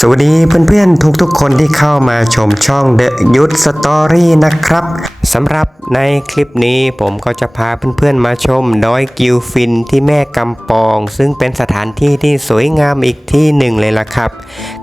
สวัสดีเพื่อนๆ ทุกๆ คนที่เข้ามาชมช่อง The Youth Story นะครับสำหรับในคลิปนี้ผมก็จะพาเพื่อนๆมาชมดอยกิวฟินที่แม่กำปอง ซึ่งเป็นสถานที่ที่สวยงามอีกที่หนึ่งเลยล่ะครับ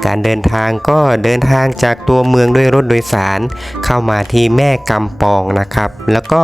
การเดินทางก็เดินทางจากตัวเมืองด้วยรถโดยสาร เข้ามาที่แม่กำปองนะครับ แล้วก็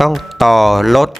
ต้องต่อรถ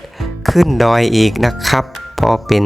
ขึ้นดอยอีกนะครับ เพราะเป็น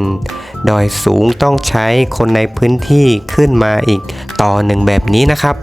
ดอยสูงต้องใช้คนในพื้นที่ขึ้นมาอีกต่อหนึ่งแบบนี้นะครับ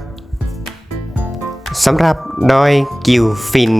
สำหรับดอยกิวฟิน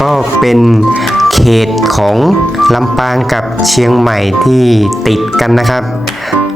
ก็เป็นเขตของลำปางกับเชียงใหม่ที่ติดกันนะครับ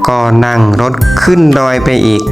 ก็นั่งรถขึ้นดอยไปอีก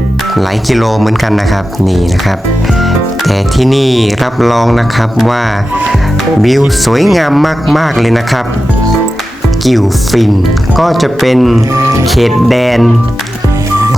หลายกิโลเหมือนกันนะครับนี่นะครับ แต่ที่นี่รับรองนะครับว่าวิวสวยงามมาก ๆ เลยนะครับ กิวฟิน ก็จะเป็นเขตแดน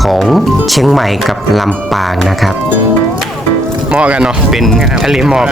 ของเชียงใหม่กับลำปางนะครับเหมาะกันเนาะเป็นทะเลหมอก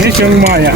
นี่เชียงใหม่อะ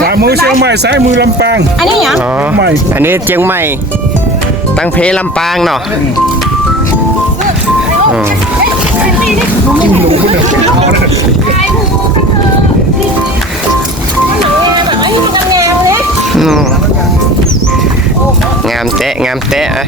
ขวามือเชียงใหม่ซ้ายมือลำปาง อันนี้เหรออ๋อใหม่อันนี้เจียงใหม่ ตั้งเพลำปางเนาะอืม งามแตะงามแตะอะ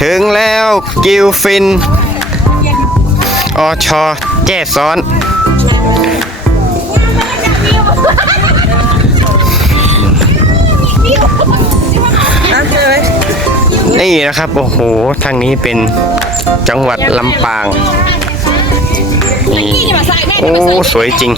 ถึงแล้วกิวฟินอชอแจ้ซ้อนนี่นะครับ โอ้โห ทางนี้เป็นจังหวัดลำปาง โอ้ สวยจริง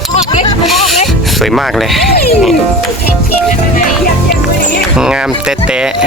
สวยมากเลยนี่งามแตะๆ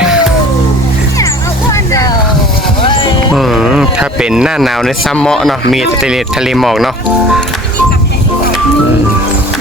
อืมถ้าเป็นหน้าหนาวในซัมเมาะเนาะ มีทะเลทะเลหมอกเนาะ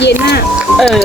เย็นมากเออ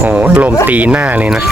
โอ้ลมตีหน้าเลยนะ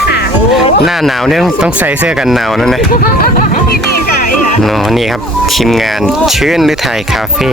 หน้าหนาวเนี่ยต้องใส่เสื้อกันหนาวนั่นนะ เนาะนี่ครับทีมงานชื่นหรือไทยคาเฟ่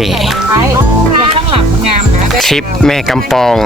ทริปแม่กำปอง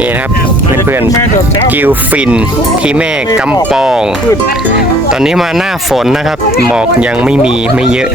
นี่นะครับเพื่อนๆกิวฟินที่แม่กำปอง ตอนนี้มาหน้าฝนนะครับ หมอกยังไม่มีไม่เยอะ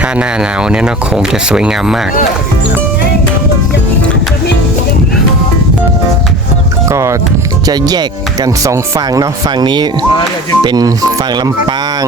ถ้าหน้าหนาวเนี่ยนะคงจะสวยงามมาก จะแยกกันสองฝั่งเนาะฝั่งนี้เป็นฝั่งลำปาง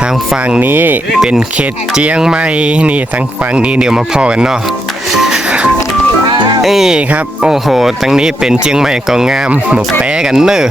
ทางฝั่งนี้เป็นเขตเจียงใหม่นี่ทางฝั่งนี้เดี๋ยวมาพอกันเนาะเอ้ครับ โอ้โหทางนี้เป็นเจียงใหม่ก็งามหมกแปะกันเนอะ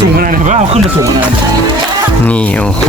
สูงขนาดไหนว่าเอาขึ้นมาสูงขนาดนนี่โอ้โห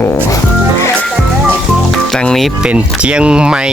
ทางนี้เป็นเจียงใหม่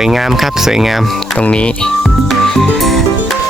วยงามครับสวยงามตรงนี้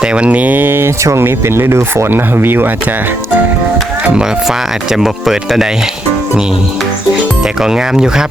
แต่วันนี้ช่วงนี้เป็นฤดูฝนนะวิวอาจจะมาฟ้าอาจจะมาเปิดตะใดนี่ แต่ก็งามอยู่ครับ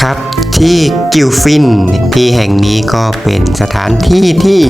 ครับ ที่กิวฟิน ที่แห่งนี้ก็เป็นสถานที่ที่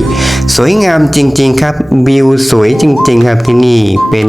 สวยงามจริง ๆ ครับวิวสวยจริง ๆ ครับที่นี่เป็น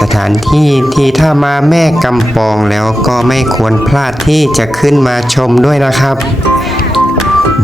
สถานที่ที่ถ้ามาแม่กำปองแล้วก็ไม่ควรพลาดที่จะขึ้นมาชมด้วยนะครับ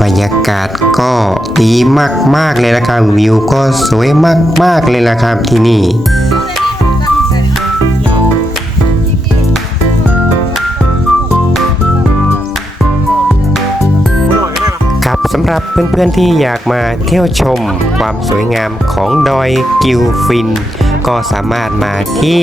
บรรยากาศก็ดีมากๆเลยนะครับวิวก็สวยมากๆเลยนะครับที่นี่ รับเพื่อนๆที่อยากมาเที่ยวชมความสวยงามของดอยกิวฟิน ก็สามารถมาที่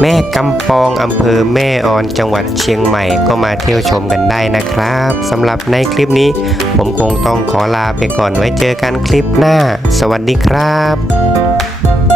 แม่กำปองอำเภอแม่ออนจังหวัดเชียงใหม่ก็มาเที่ยวชมกันได้นะครับสำหรับในคลิปนี้ ผมคงต้องขอลาไปก่อนไว้เจอกันคลิปหน้า สวัสดีครับ